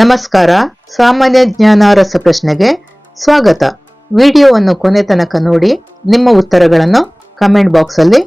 ನಮಸ್ಕಾರ. ಸಾಮಾನ್ಯ ಜ್ಞಾನ ರಸಪ್ರಶ್ನೆಗೆ ಸ್ವಾಗತ. ವಿಡಿಯೋವನ್ನು ಕೊನೆ ತನಕ ನೋಡಿ ನಿಮ್ಮ ಉತ್ತರಗಳನ್ನು ಕಮೆಂಟ್ ಬಾಕ್ಸ್ ಅಲ್ಲಿ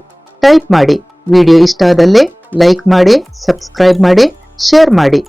ಟೈಪ್ ಮಾಡಿ. ವಿಡಿಯೋ ಇಷ್ಟ ಆದಲ್ಲಿ ಲೈಕ್ ಮಾಡಿ ಸಬ್ಸ್ಕ್ರೈಬ್ ಮಾಡಿ ಶೇರ್ ಮಾಡಿ.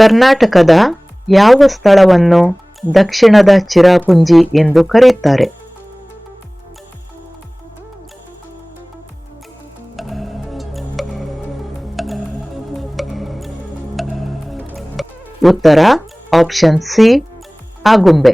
ಕರ್ನಾಟಕದ ಯಾವ ಸ್ಥಳವನ್ನು ದಕ್ಷಿಣದ ಚಿರಾಪುಂಜಿ ಎಂದು ಕರೆಯುತ್ತಾರೆ? ಉತ್ತರ ಆಪ್ಷನ್ ಸಿ ಆಗುಂಬೆ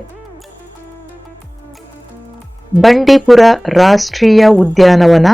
ಬಂಡೀಪುರ ರಾಷ್ಟ್ರೀಯ ಉದ್ಯಾನವನ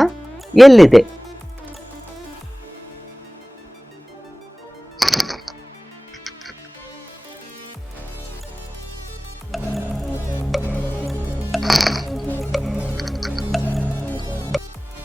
ಎಲ್ಲಿದೆ?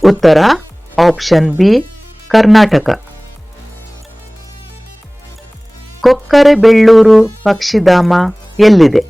ಉತ್ತರ ಆಪ್ಷನ್ ಬಿ ಕರ್ನಾಟಕ. ಕೊಕ್ಕರೆಬೆಳ್ಳೂರು ಪಕ್ಷಿಧಾಮ ಎಲ್ಲಿದೆ?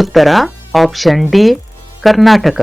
ಉತ್ತರ ಆಪ್ಷನ್ ಡಿ ಕರ್ನಾಟಕ.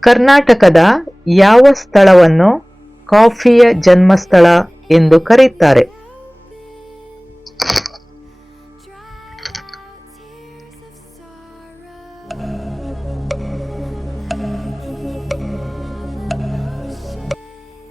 ಕರ್ನಾಟಕದ ಯಾವ ಸ್ಥಳವನ್ನು ಕಾಫಿಯ ಜನ್ಮಸ್ಥಳ ಎಂದು ಕರೆಯುತ್ತಾರೆ.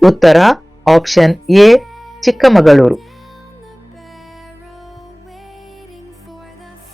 ಉತ್ತರ ಆಪ್ಷನ್ ಎ ಚಿಕ್ಕಮಗಳೂರು.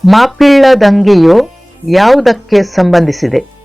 ಮಾಪಿಳ್ಳ ದಂಗೆಯು ಯಾವುದಕ್ಕೆ ಸಂಬಂಧಿಸಿದೆ?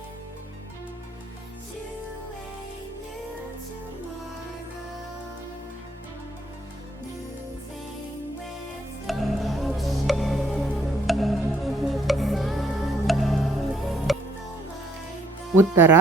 ಉತ್ತರ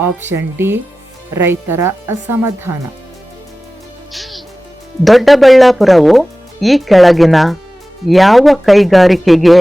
ಆಪ್ಷನ್ ಡಿ ರೈತರ ಅಸಮಾಧಾನ. ದೊಡ್ಡಬಳ್ಳಾಪುರವು ಈ ಕೆಳಗಿನ ಯಾವ ಕೈಗಾರಿಕೆಗೆ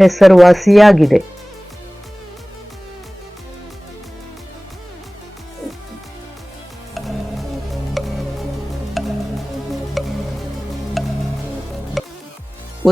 ಹೆಸರುವಾಸಿಯಾಗಿದೆ?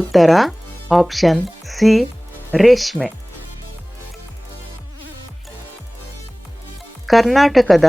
ಉತ್ತರ ಆಪ್ಷನ್ ಸಿ ರೇಷ್ಮೆ. ಕರ್ನಾಟಕದ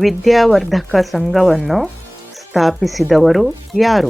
ವಿದ್ಯಾವರ್ಧಕ ಸಂಘವನ್ನು ಸ್ಥಾಪಿಸಿದವರು ಯಾರು?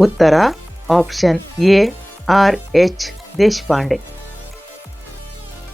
ಉತ್ತರ option A, R, H, Deshpande.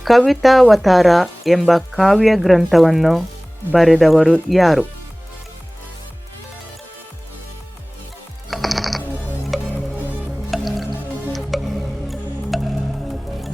Kavitavatara ಎಂಬ ಕಾವ್ಯ ಗ್ರಂಥವನ್ನು ಬರೆದವರು ಯಾರು?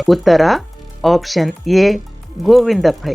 ಉತ್ತರ ಆಪ್ಷನ್ ಎ, ಗೋವಿಂದ ಪೈ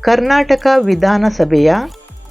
ಕರ್ನಾಟಕ ವಿಧಾನಸಭೆಯ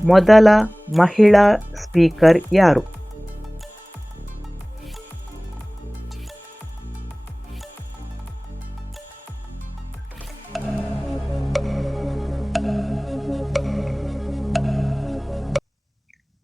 ಮೊದಲ ಮಹಿಳಾ ಸ್ಪೀಕರ್ ಯಾರು?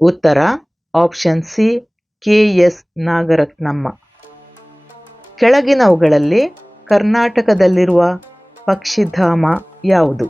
ಉತ್ತರ option C, K S Nagarathnamma. ಕೆಳಗಿನವುಗಳಲ್ಲಿ ಕರ್ನಾಟಕದಲ್ಲಿರುವ ಪಕ್ಷಿಧಾಮ ಯಾವುದು?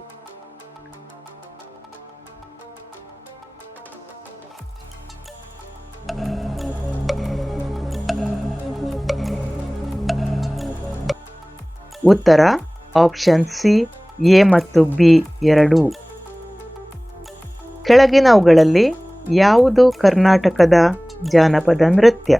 ಉತ್ತರ, ಆಪ್ಷನ್ ಸಿ, ಎ ಮತ್ತು ಬಿ ಎರಡು. ಕೆಳಗಿನವುಗಳಲ್ಲಿ ಯಾವುದು ಕರ್ನಾಟಕದ ಜಾನಪದ ನೃತ್ಯ?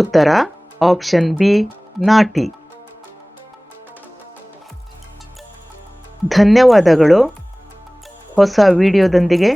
ಉತ್ತರ ಆಪ್ಷನ್ ಬಿ ನಾಟಿ. ಧನ್ಯವಾದಗಳು. ಹೊಸ ವಿಡಿಯೋದೊಂದಿಗೆ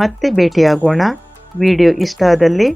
ಮತ್ತೆ ಭೇಟಿಯಾಗೋಣ. ವಿಡಿಯೋ ಇಷ್ಟ ಆದಲ್ಲಿ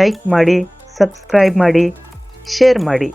ಲೈಕ್ ಮಾಡಿ, ಸಬ್ಸ್ಕ್ರೈಬ್ ಮಾಡಿ, ಶೇರ್ ಮಾಡಿ.